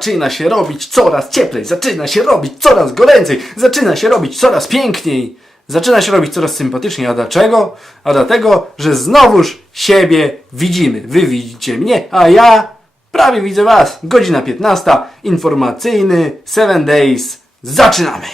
Zaczyna się robić coraz cieplej, zaczyna się robić coraz goręcej, zaczyna się robić coraz piękniej, zaczyna się robić coraz sympatyczniej. A dlaczego? A dlatego, że znowuż siebie widzimy. Wy widzicie mnie, a ja prawie widzę was. Godzina 15, informacyjny 7 Days. Zaczynamy!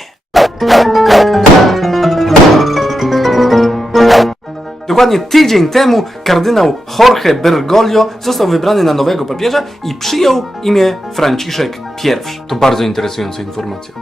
Dokładnie tydzień temu kardynał Jorge Bergoglio został wybrany na nowego papieża i przyjął imię Franciszek I. To bardzo interesująca informacja.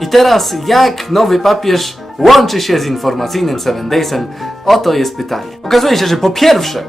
I teraz jak nowy papież łączy się z informacyjnym Seven Daysem? Oto jest pytanie. Okazuje się, że po pierwsze,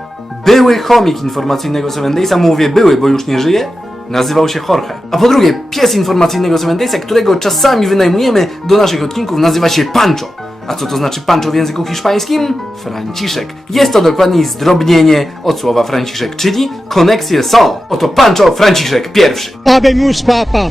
były chomik informacyjnego Seven Daysa, mówię były, bo już nie żyje, nazywał się Jorge. A po drugie, pies informacyjnego Seven Daysa, którego czasami wynajmujemy do naszych odcinków, nazywa się Pancho. A co to znaczy Pancho w języku hiszpańskim? Franciszek. Jest to dokładniej zdrobnienie od słowa Franciszek, czyli koneksje są. Oto Pancho Franciszek pierwszy. Habemus Papa.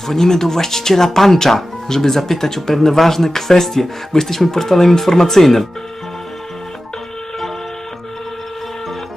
Dzwonimy do właściciela Pancha, żeby zapytać o pewne ważne kwestie, bo jesteśmy portalem informacyjnym.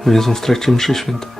No są w trakcie mszy świętej.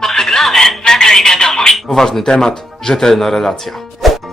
Po sygnale nagraj wiadomość. Poważny temat, rzetelna relacja.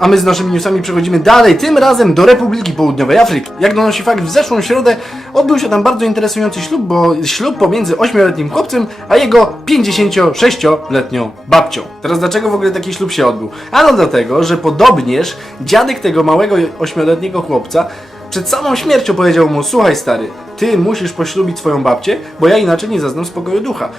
A my z naszymi newsami przechodzimy dalej, tym razem do Republiki Południowej Afryki. Jak donosi fakt, w zeszłą środę odbył się tam bardzo interesujący ślub, bo ślub pomiędzy 8-letnim chłopcem, a jego 56-letnią babcią. Teraz dlaczego w ogóle taki ślub się odbył? Ano dlatego, że podobnież dziadek tego małego 8-letniego chłopca przed samą śmiercią powiedział mu, słuchaj stary, ty musisz poślubić swoją babcię, bo ja inaczej nie zaznam spokoju ducha.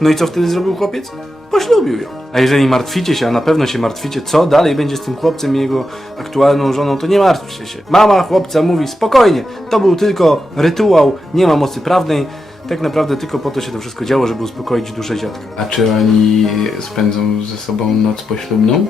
No i co wtedy zrobił chłopiec? Poślubił ją. A jeżeli martwicie się, a na pewno się martwicie, co dalej będzie z tym chłopcem i jego aktualną żoną, to nie martwcie się. Mama chłopca mówi, spokojnie, to był tylko rytuał, nie ma mocy prawnej. Tak naprawdę tylko po to się to wszystko działo, żeby uspokoić duszę dziadka. A czy oni spędzą ze sobą noc poślubną?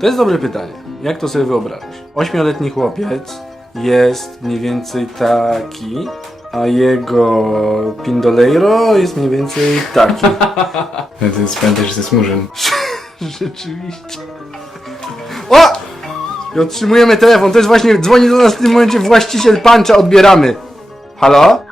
To jest dobre pytanie. Jak to sobie wyobrażasz? Ośmioletni chłopiec jest mniej więcej taki, a jego pindoleiro jest mniej więcej taki. No Ty spędzasz ze smużem. Rzeczywiście. O! I otrzymujemy telefon. Też właśnie dzwoni do nas w tym momencie właściciel Pancza. Odbieramy. Halo?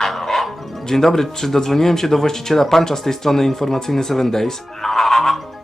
Dzień dobry. Czy dodzwoniłem się do właściciela Pancza z tej strony informacyjny 7 Days?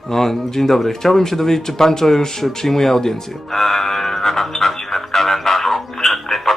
No, dzień dobry. Chciałbym się dowiedzieć, czy Pancho już przyjmuje audiencję. Eee, zaraz sprawdzimy w kalendarzu.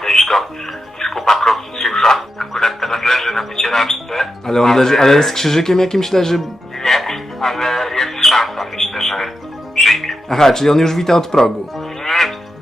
Podejść do biskupa prowincjusza. Akurat teraz leży na wycieraczce. Ale on leży, ale z krzyżykiem jakimś leży. Nie, ale jest szansa, myślę, że przyjmie. Aha, czyli on już wita od progu. Mm,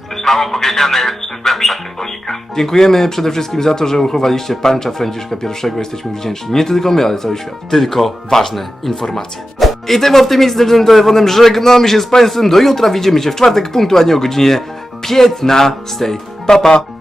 to jest mało powiedziane, jest głębsza symbolika. Dziękujemy przede wszystkim za to, że uchowaliście Pancza Franciszka I. Jesteśmy wdzięczni. Nie tylko my, ale cały świat. Tylko ważne informacje. I tym optymistycznym telefonem żegnamy się z Państwem. Do jutra widzimy się w czwartek, punktualnie o godzinie 15. Pa, pa.